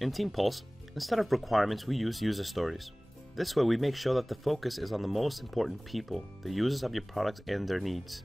In Team Pulse, instead of requirements, we use user stories. This way, we make sure that the focus is on the most important people, the users of your products and their needs.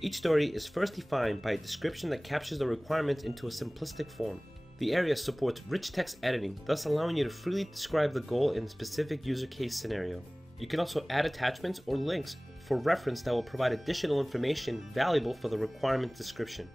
Each story is first defined by a description that captures the requirements into a simplistic form. The area supports rich text editing, thus allowing you to freely describe the goal in a specific user case scenario. You can also add attachments or links for reference that will provide additional information valuable for the requirement description.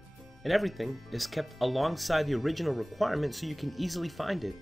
And everything is kept alongside the original requirement so you can easily find it.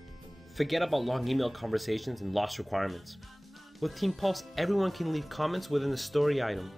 Forget about long email conversations and lost requirements. With Team Pulse, everyone can leave comments within the story item,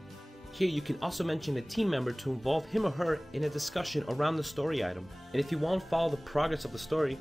here you can also mention a team member to involve him or her in a discussion around the story item. And if you want to follow the progress of the story,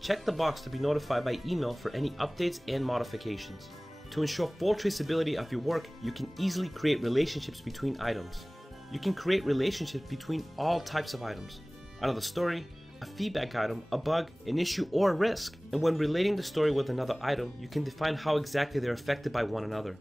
check the box to be notified by email for any updates and modifications. To ensure full traceability of your work, you can easily create relationships between items. You can create relationships between all types of items. Another story, a feedback item, a bug, an issue, or a risk. And when relating the story with another item, you can define how exactly they're affected by one another.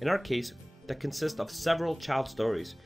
In our case, that consist of several child stories.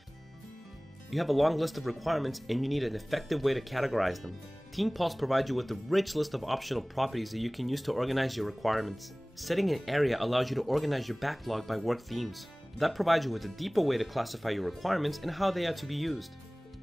You have a long list of requirements and you need an effective way to categorize them. Team Pulse provides you with a rich list of optional properties that you can use to organize your requirements. Setting an area allows you to organize your backlog by work themes. That provides you with a deeper way to classify your requirements and how they are to be used.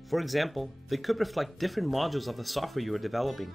For example, they could reflect different modules of the software you are developing.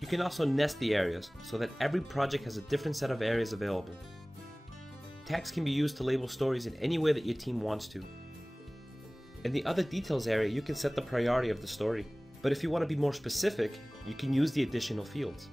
You can also nest the areas so that every project has a different set of areas available. Tags can be used to label stories in any way that your team wants to. In the other details area, you can set the priority of the story. But if you want to be more specific, you can use the additional fields.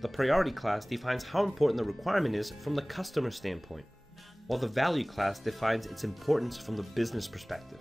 The priority class defines how important the requirement is from the customer standpoint, while the value class defines its importance from the business perspective.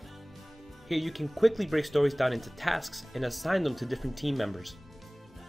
Here you can quickly break stories down into tasks and assign them to different team members.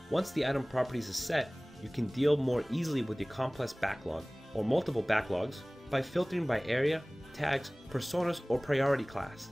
Once the item properties is set, you can deal more easily with your complex backlog or multiple backlogs by filtering by area, tags, personas, or priority class.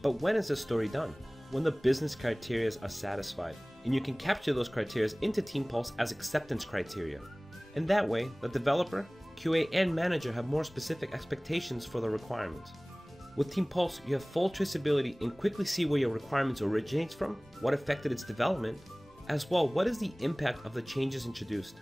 But when is this story done? When the business criteria are satisfied, and you can capture those criteria into Team Pulse as acceptance criteria. And that way, the developer, QA, and manager have more specific expectations for the requirements. With Team Pulse, you have full traceability and quickly see where your requirements originates from, what affected its development, as well what is the impact of the changes introduced.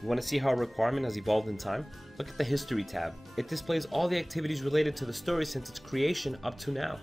You want to see how a requirement has evolved in time? Look at the History tab. It displays all the activities related to the story since its creation up to now.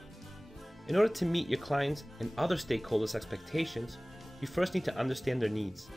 In order to meet your clients' and other stakeholders' expectations, you first need to understand their needs.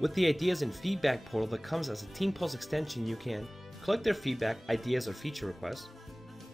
With the ideas and feedback portal that comes as a Team Pulse extension, you can collect their feedback, ideas, or feature requests,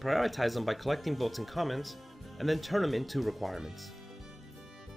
prioritize them by collecting votes and comments, and then turn them into requirements.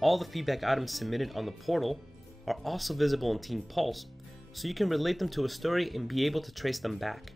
All the feedback items submitted on the portal are also visible in Team Pulse so you can relate them to a story and be able to trace them back.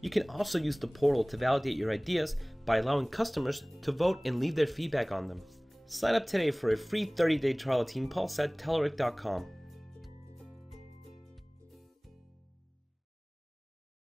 You can also use the portal to validate your ideas by allowing customers to vote and leave their feedback on them. Sign up today for a free 30-day trial of Team Pulse at Telerik.com.